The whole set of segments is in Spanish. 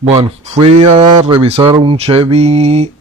Bueno, fui a revisar un Chevy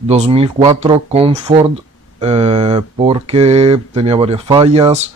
2004 Comfort eh, porque tenía varias fallas.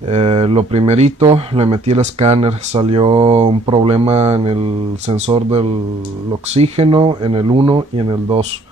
Eh, lo primerito, le metí el escáner, salió un problema en el sensor del oxígeno, en el 1 y en el 2.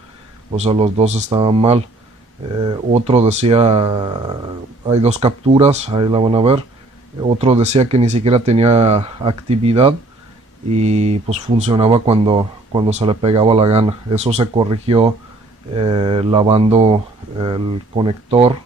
O sea, los dos estaban mal. Eh, otro decía, hay dos capturas, ahí la van a ver. Otro decía que ni siquiera tenía actividad y pues funcionaba cuando, cuando se le pegaba la gana. Eso se corrigió eh, lavando el conector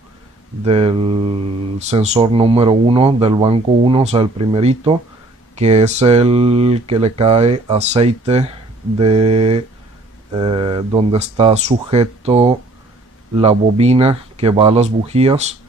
del sensor número uno del banco 1, o sea, el primerito, que es el que le cae aceite de eh, donde está sujeto la bobina que va a las bujías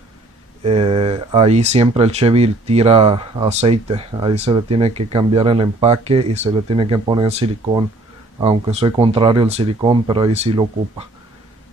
eh, ahí siempre el Chevy tira aceite, ahí se le tiene que cambiar el empaque y se le tiene que poner silicón, aunque soy contrario al silicón, pero ahí sí lo ocupa.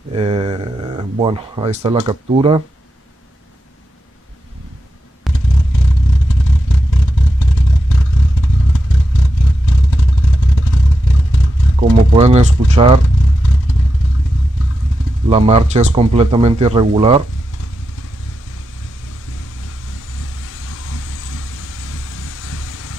Eh, bueno, ahí está la captura. Como pueden escuchar, la marcha es completamente irregular.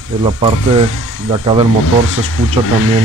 En la parte de acá del motor se escucha también.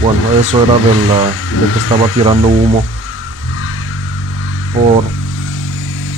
Bueno eso era de, la, de que estaba tirando humo por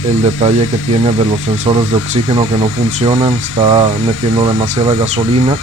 el detalle que tiene de los sensores de oxígeno que no funcionan está metiendo demasiada gasolina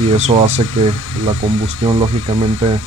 y eso hace que la combustión lógicamente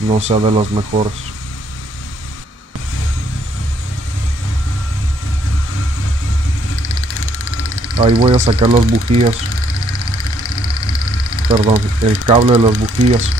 no sea de las mejores ahí voy a sacar las bujías. Perdón el cable de las bujías.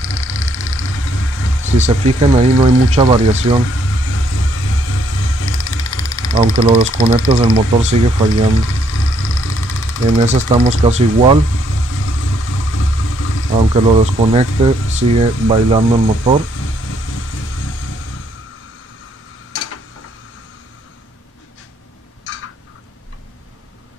Si se fijan ahí no hay mucha variación. Aunque lo desconectas el motor sigue fallando. En ese estamos casi igual. Aunque lo desconecte sigue bailando el motor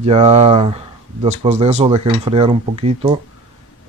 ya después de eso dejé enfriar un poquito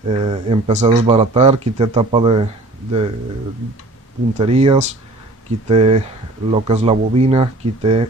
eh, empecé a desbaratar quité tapa de, punterías quité lo que es la bobina quité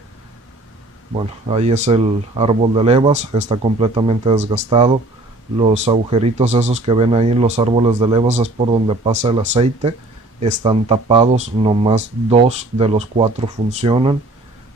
bueno ahí es el árbol de levas está completamente desgastado. Los agujeritos esos que ven ahí en los árboles de levas es por donde pasa el aceite están tapados nomás dos de los cuatro funcionan.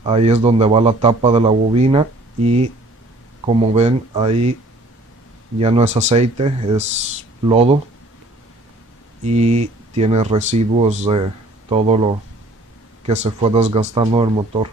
Ahí es donde va la tapa de la bobina y como ven ahí ya no es aceite es lodo y tiene residuos de todo lo que se fue desgastando el motor.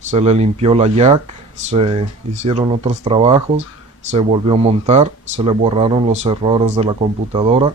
Se le limpió la jack se hicieron otros trabajos se volvió a montar se le borraron los errores de la computadora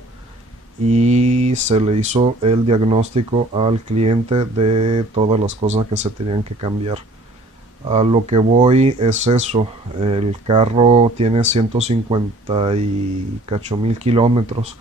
y se le hizo el diagnóstico al cliente de todas las cosas que se tenían que cambiar. A lo que voy es eso, el carro tiene 150 y cacho mil kilómetros.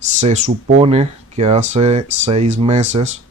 Se supone que hace seis meses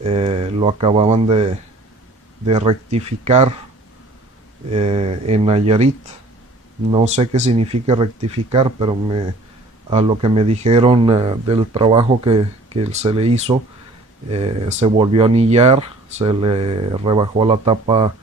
eh, lo acababan de, de rectificar eh, en Nayarit. No sé qué significa rectificar, pero me, a lo que me dijeron eh, del trabajo que, se le hizo, eh, se volvió a anillar, se le rebajó la tapa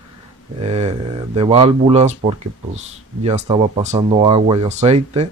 eh, de válvulas porque pues ya estaba pasando agua y aceite,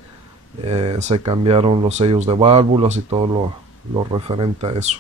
se cambiaron los sellos de válvulas y todo lo, lo referente a eso.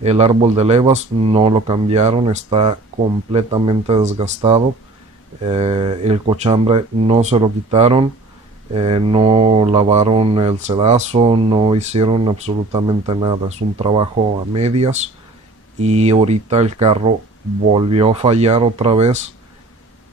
El árbol de levas no lo cambiaron, está completamente desgastado. el cochambre no se lo quitaron eh, no lavaron el sedazo, no hicieron absolutamente nada. Es un trabajo a medias y ahorita el carro volvió a fallar otra vez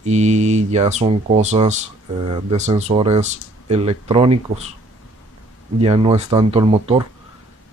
y ya son cosas eh, de sensores electrónicos. Ya no es tanto el motor,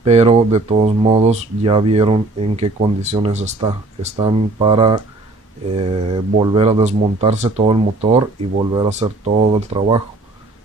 pero de todos modos ya vieron en qué condiciones está. Están para eh, volver a desmontarse todo el motor y volver a hacer todo el trabajo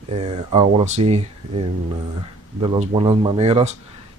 eh, ahora sí en, eh, de las buenas maneras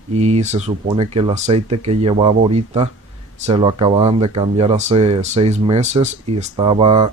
y se supone que el aceite que llevaba ahorita se lo acababan de cambiar hace seis meses y estaba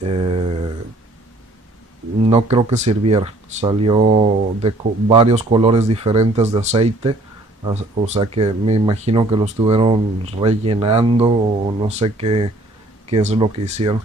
eh, no creo que sirviera. Salió de varios colores diferentes de aceite. O sea que me imagino que lo estuvieron rellenando o no sé qué, qué es lo que hicieron.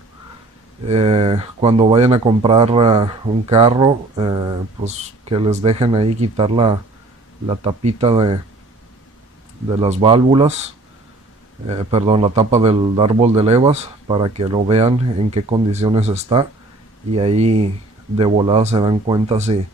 Eh, cuando vayan a comprar uh, un carro, eh, pues que les dejen ahí quitar la, la tapita de, de las válvulas, eh, perdón, la tapa del árbol de levas para que lo vean en qué condiciones está y ahí de volada se dan cuenta si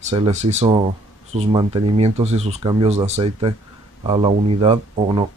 se les hizo sus mantenimientos y sus cambios de aceite a la unidad o no.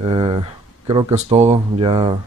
Eh, creo que es todo, ya,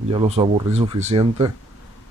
ya los aburrí suficiente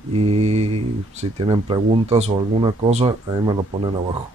y si tienen preguntas o alguna cosa, ahí me lo ponen abajo.